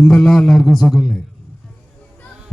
എന്തെല്ലാം എല്ലാവർക്കും സുഖല്ലേ?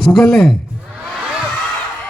സുഖല്ലേ?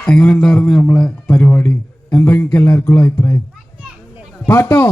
എങ്ങനെ ഉണ്ടായിരുന്നു നമ്മളെ പരിപാടി? എന്തെങ്കിലും എല്ലാവർക്കുള്ള എല്ലാവർക്കും അഭിപ്രായം? പാട്ടോ?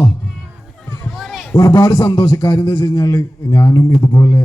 ഒരുപാട് സന്തോഷക്കാര്യം എന്താ വെച്ച് കഴിഞ്ഞാൽ ഞാനും ഇതുപോലെ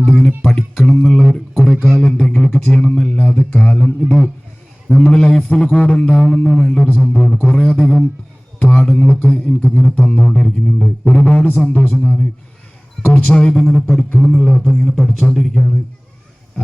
ഇതിങ്ങനെ പഠിക്കണം എന്നുള്ള കുറെ കാലം എന്തെങ്കിലുമൊക്കെ ചെയ്യണം എന്നല്ലാതെ കാലം ഇത് നമ്മുടെ ലൈഫിൽ കൂടെ ഉണ്ടാവണം എന്ന് വേണ്ട ഒരു സംഭവമാണ്. കുറെ അധികം പാഠങ്ങളൊക്കെ എനിക്കിങ്ങനെ തന്നുകൊണ്ടിരിക്കുന്നുണ്ട്. ഒരുപാട് സന്തോഷം ഞാൻ കുറച്ചായി ഇതിങ്ങനെ പഠിക്കണം എന്നുള്ള അപ്പൊ ഇങ്ങനെ പഠിച്ചുകൊണ്ടിരിക്കുകയാണ്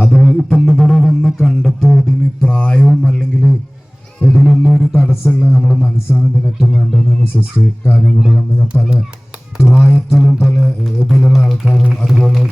അത് ഇപ്പം ഇവിടെ വന്ന് കണ്ടപ്പോൾ ഇതിന് പ്രായവും അല്ലെങ്കിൽ ഇതിനൊന്നും ഒരു തടസ്സമില്ല. നമ്മുടെ മനസ്സാണ് ഇതിന് ഏറ്റവും വേണ്ടതെന്ന് വിശ്വസിച്ച് കാര്യം കൂടെ വന്ന് പല പ്രായത്തിലും പല ഇതിലുള്ള ആൾക്കാരും അതുപോലെ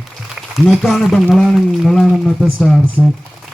നിങ്ങൾക്കാണ് നിങ്ങളാണ് നിങ്ങളാണ് ഇന്നത്തെ സ്റ്റാർസ്.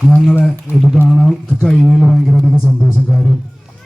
ഞങ്ങളെ ഇത് കാണാൻ കഴിഞ്ഞതിൽ ഭയങ്കര അധികം സന്തോഷം. കാര്യം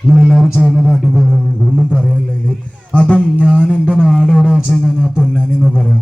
നിങ്ങളെല്ലാവരും ചെയ്യുന്നത് അടിപൊളിയാണ്. ഒന്നും പറയാനില്ല ഇതിൽ. അതും ഞാൻ എന്റെ നാട് എവിടെ വെച്ച് കഴിഞ്ഞാൽ ഞാൻ പൊന്നാനി എന്ന് പറയാം.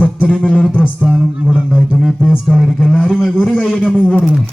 അപ്പൊ ഇത്രയും വലിയൊരു പ്രസ്ഥാനം ഇവിടെ ഉണ്ടായിട്ട് വി പി എസ് കളരിക്ക് എല്ലാവരും ഒരു കൈയ്യടി നമുക്ക് കൊടുക്കണം.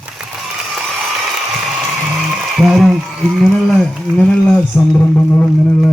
കാര്യം ഇങ്ങനെയുള്ള ഇങ്ങനെയുള്ള സംരംഭങ്ങളും ഇങ്ങനെയുള്ള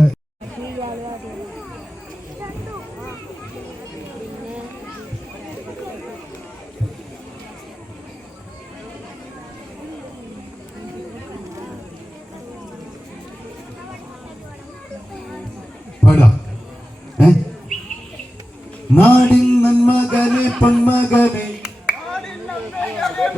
നാടിൻ നന്മകനെ പൊന്മകനെ.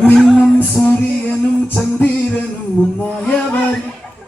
മിന്നും സൂര്യനും ചന്ദ്രനും ഒന്നായവൻ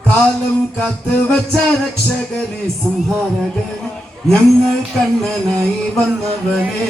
കാലം കാത്തു വച്ച രക്ഷകനെ സംഹാരകനെ. ഞങ്ങൾ കണ്ണനായി വന്നവനെ.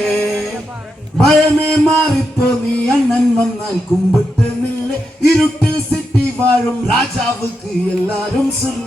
ഭയമേ മാറിപ്പോ നീ അണ്ണൻ വന്നാൽ കുമ്പിട്ട് നില്ല. ഇരുട്ടിൽ സിറ്റി വാഴും രാജാവുക്ക് എല്ലാരും സുല്ല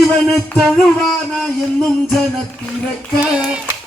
ഇവനെ തഴുവാനാ എന്നും ജനത്തിരക്ക്.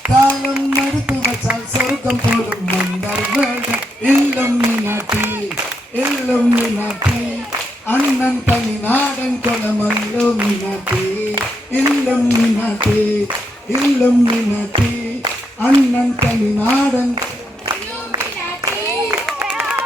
കാലം മടുത്തു വച്ചാൽ സ്വർഗം പോലും മന്ദർ വേണ്ട ഇല്ലം നാട്ടി ഇല്ലം നാട്ടി അണ്ണൻ തനി നാടൻ കൊലമല്ലോ മീനാട്ടി ഇല്ലം നാട്ടി ഇല്ലം നാട്ടി അണ്ണൻ തനി നാടൻ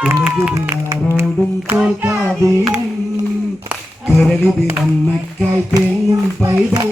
ഉലകിലാരോടും തോൽക്കാതീരും കരളിതി നമ്മക്കായി തേങ്ങും പൈതൽ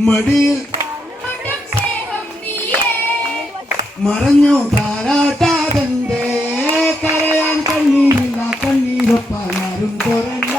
മടിയിൽ മറഞ്ഞു താരാട്ടാതന്റെ കരയാൻ കണ്ണീരില്ല കണ്ണീരൊപ്പാനാരും കുറല്ല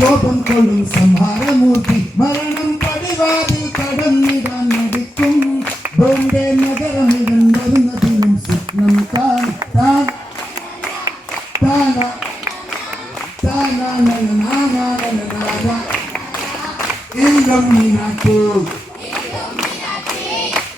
കോപം കൊള്ളും സംഹാരമൂർത്തി. മരണം പടിവാതിൽ കടന്നിടാൻ നടിക്കും ബോംബെ നഗരം വരുന്നതിനും സ്വപ്നം താൻ താൻ താന താനാനനാനാനനാന ഇല്ലം നീനാട്ടു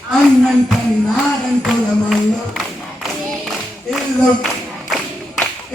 അണ്ണൻ തന്നാടൻ കുലമല്ല ഇല്ലം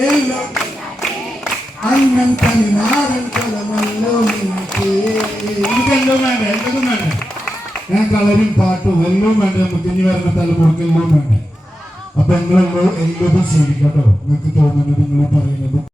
ഇല്ലം അണ്ണൻ തന്നാടൻ കുളമല്ലോ നിനക്ക് ഇതെല്ലാം വേണ്ട? എന്തെങ്കിലും വേണ്ട? ഞാൻ കളരും പാട്ടും എല്ലാം വേണ്ട? നമുക്ക് ഇനി വരുന്ന തലമുറയ്ക്ക് എല്ലാം വേണ്ട? അപ്പൊ നിങ്ങൾ എല്ലാം സ്വീകരിക്കട്ടോ നിങ്ങൾക്ക് തോന്നുന്നത് നിങ്ങൾ പറയുന്നത്